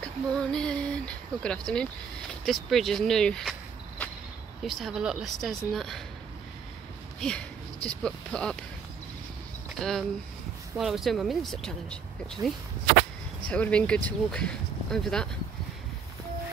Good morning, or good afternoon. This bridge is new. Used to have a lot less stairs than that. Yeah, just put, put up um, while I was doing my mini challenge, actually. So it would have been good to walk over that.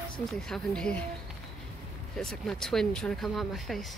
Something's happened here. It's like my twin trying to come out of my face.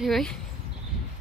Anyway,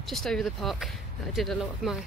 just over the park. I did a lot of my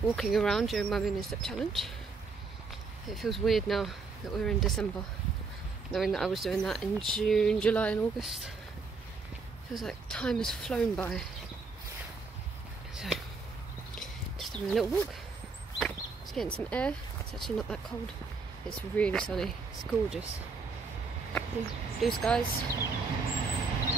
walking around during my mini challenge. It feels weird now that we're in December, knowing that I was doing that in June, July, and August. Feels like time has flown by. So, just having a little walk. Just getting some air. It's actually not that cold. It's really sunny. It's gorgeous. Blue skies.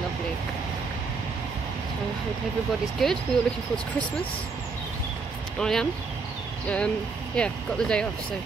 Lovely. So I hope everybody's good. We're all looking forward to Christmas. I am. Um, yeah, got the day off, so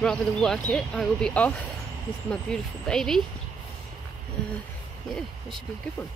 rather than work it, I will be off with my beautiful baby. Uh, yeah, it should be a good one.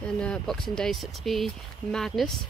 And uh, Boxing Day is set to be madness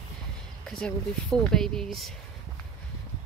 because there will be four babies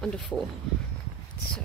under four. So,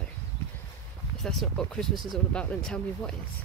if that's not what Christmas is all about, then tell me what is.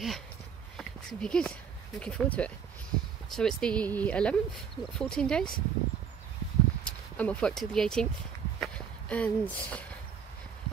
Yeah, it's gonna be good. Looking forward to it. So it's the 11th, got 14 days. I'm off work till the 18th, and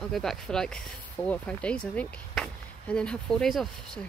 I'll go back for like four or five days, I think, and then have four days off. So,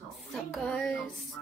what's up, guys?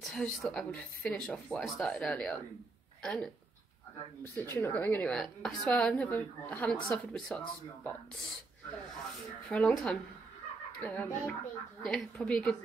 So I just thought I would finish off what I started earlier, and it's literally not going anywhere. I swear I never, I haven't suffered with soft spots for a long time. Um, yeah, probably a good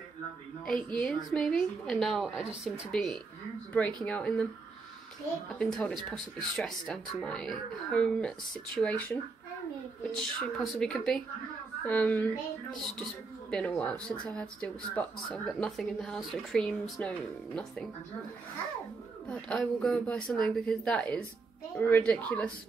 eight years maybe, and now I just seem to be breaking out in them. I've been told it's possibly stress down to my home situation, which it possibly could be. Um, it's just been a while since I've had to deal with spots. I've got nothing in the house, no creams, no nothing. But I will go and buy something because that is ridiculous.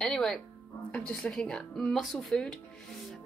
Anyway, I'm just looking at muscle food.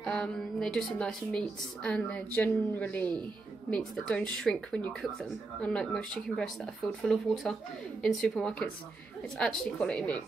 Um, they do some nice meats, and they're generally meats that don't shrink when you cook them. Unlike most chicken breasts that are filled full of water in supermarkets, it's actually quality meat.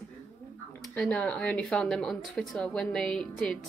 And uh, I only found them on Twitter when they did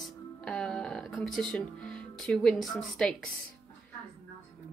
uh, a competition to win some steaks.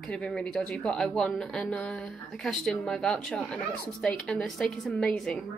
Could have been really dodgy, but I won and uh, I cashed in my voucher and I got some steak. And their steak is amazing.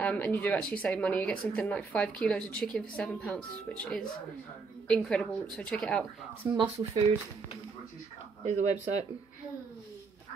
Um, and you do actually save money. You get something like five kilos of chicken for seven pounds, which is incredible. So check it out. It's muscle food. Here's the website.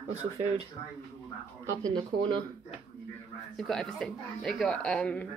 Muscle food. Up in the corner. They've got everything. They've got um,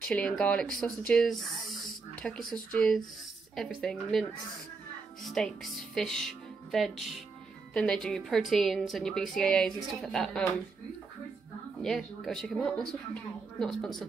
chili and garlic sausages, turkey sausages, everything. Mince, steaks, fish, veg. Then they do your proteins and your BCAAs and stuff like that. Um, yeah, go check them out. Food. Not a sponsor.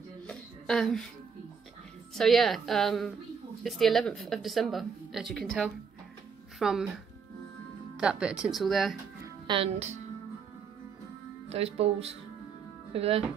Um, so yeah, um, it's the 11th of December, as you can tell from that bit of tinsel there and those balls over there.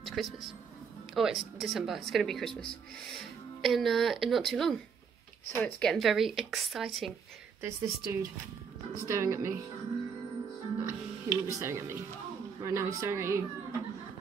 It's Christmas. Oh, it's December. It's going to be Christmas in uh, not too long. So it's getting very exciting. There's this dude staring at me. He will be staring at me. Right now he's staring at you.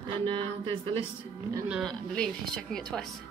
And uh, there's the list. And uh, I believe he's checking it twice.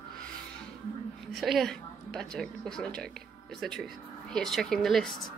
So yeah, bad joke. Wasn't a joke. It's the truth. He is checking the list.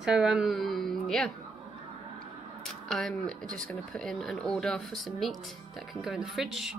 So um yeah. I'm just going to put in an order for some meat that can go in the fridge.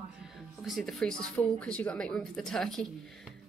Obviously the freezer's full because you've got to make room for the turkey.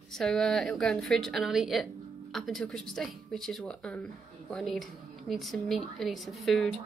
So uh, it'll go in the fridge and I'll eat it up until Christmas Day, which is what um what I need. I need some meat, I need some food,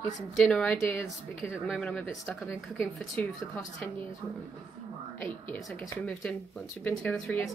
I need some dinner ideas because at the moment I'm a bit stuck. I've been cooking for two for the past ten years, eight years I guess we moved in once we've been together three years.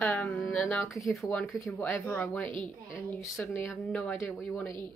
Um, and now cooking for one, cooking whatever I want to eat, and you suddenly have no idea what you want to eat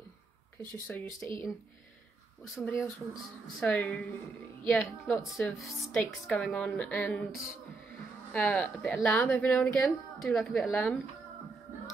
because you're so used to eating what somebody else wants. So yeah, lots of steaks going on and uh, a bit of lamb every now and again. Do like a bit of lamb.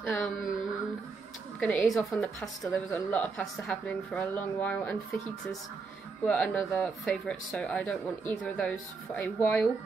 Um, I'm gonna ease off on the pasta. There was a lot of pasta happening for a long while, and fajitas were another favourite. So I don't want either of those for a while.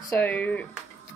So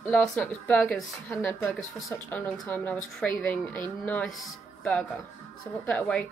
last night was burgers. Hadn't had burgers for such a long time, and I was craving a nice burger. So what better way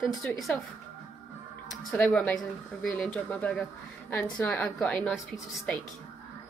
than to do it yourself? So they were amazing. I really enjoyed my burger. And tonight I've got a nice piece of steak.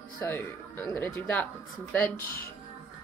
So I'm gonna do that with some veg,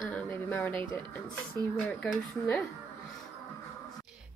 uh, maybe marinate it and see where it goes from there.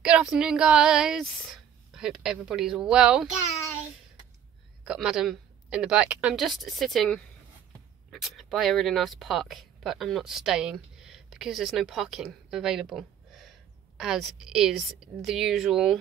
Good afternoon, guys. Hope everybody's well. Got Madam in the back. I'm just sitting by a really nice park, but I'm not staying because there's no parking available, as is the usual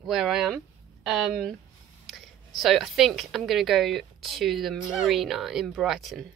where I am. Um, so I think I'm going to go to the marina in Brighton.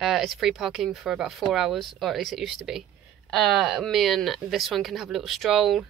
Uh, it's free parking for about four hours, or at least it used to be. Uh, me and this one can have a little stroll,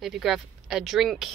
maybe grab a drink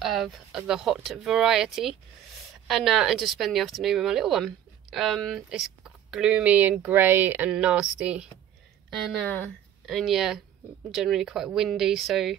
of, of the hot variety, and uh, and just spend the afternoon with my little one. Um, it's gloomy and grey and nasty, and uh, and yeah, generally quite windy. So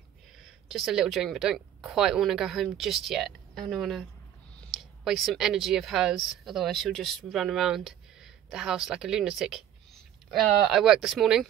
just a little drink, but don't quite want to go home just yet. I don't want to waste some energy of hers, otherwise she'll just run around the house like a lunatic. Uh, I worked this morning.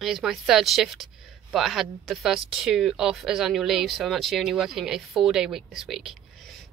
It's my third shift, but I had the first two off as annual leave, so I'm actually only working a four-day week this week.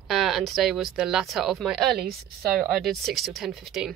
Uh, and today was the latter of my earlies, so I did six till ten fifteen.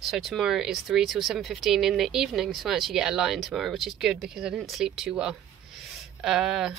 So tomorrow is three till seven fifteen in the evening, so I actually get a lie-in tomorrow, which is good because I didn't sleep too well. Uh,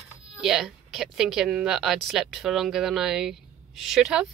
yeah, kept thinking that I'd slept for longer than I should have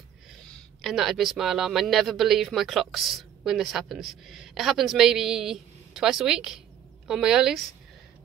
and that I'd missed my alarm. I never believe my clocks when this happens. It happens maybe twice a week on my earlies,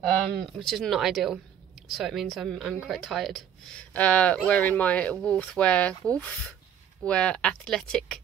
um, which is not ideal. So it means I'm I'm quite tired. Uh, wearing my wolf wear wolf wear athletic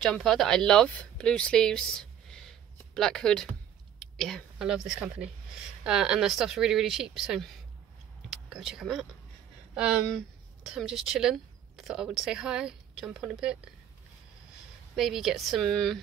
jumper that I love, blue sleeves, black hood. Yeah, I love this company, uh, and their stuff's really really cheap. So go check them out. Um, so I'm just chilling. Thought I would say hi, jump on a bit, maybe get some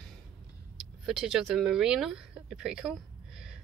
footage of the marina. That'd be pretty cool.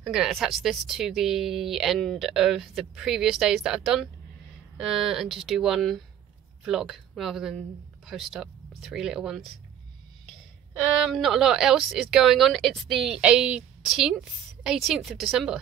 I'm going to attach this to the end of the previous days that I've done uh, and just do one vlog rather than post up three little ones. Um, not a lot else is going on. It's the 18th, 18th of December.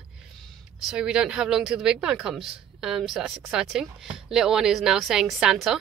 So we don't have long till the big man comes. Um, so that's exciting. Little one is now saying Santa.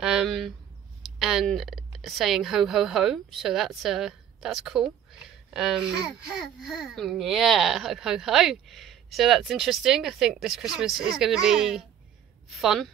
Um, and saying ho ho ho. So that's uh that's cool. Um, yeah, ho ho ho. So that's interesting. I think this Christmas is going to be fun.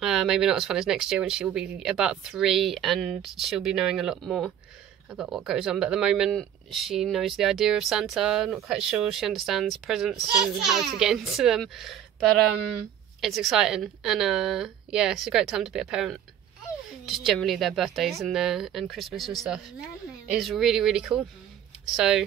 Uh, maybe not as fun as next year when she will be about three and she'll be knowing a lot more about what goes on. But at the moment, she knows the idea of Santa. not quite sure she understands presents and how to get into them. But um, it's exciting and uh, yeah, it's a great time to be a parent just generally their birthdays and their and Christmas and stuff is really really cool. So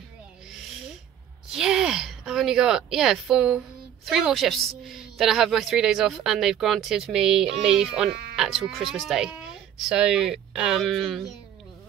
yeah, I've only got yeah four, three more shifts. Then I have my three days off, and they've granted me leave on actual Christmas Day. So um,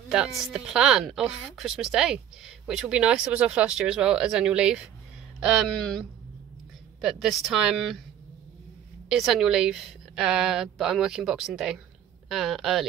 that's the plan off Christmas Day, which will be nice. I was off last year as well as annual leave, um, but this time it's annual leave, uh, but I'm working Boxing Day uh,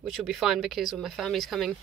which will be fine because all my family's coming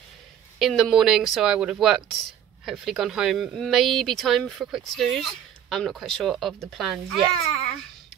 in the morning, so I would have worked, hopefully gone home, maybe time for a quick snooze. I'm not quite sure of the plans yet,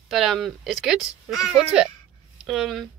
but um, it's good. I'm looking forward to it. Um,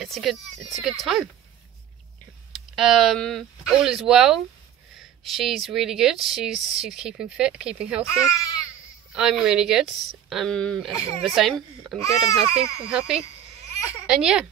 it's a good, it's a good time. Um, all is well. She's really good. She's she's keeping fit, keeping healthy. I'm really good. I'm the same. I'm good. I'm healthy. I'm happy. And yeah,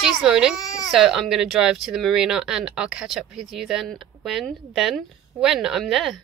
she's moaning, so I'm gonna drive to the marina and I'll catch up with you then when then when I'm there.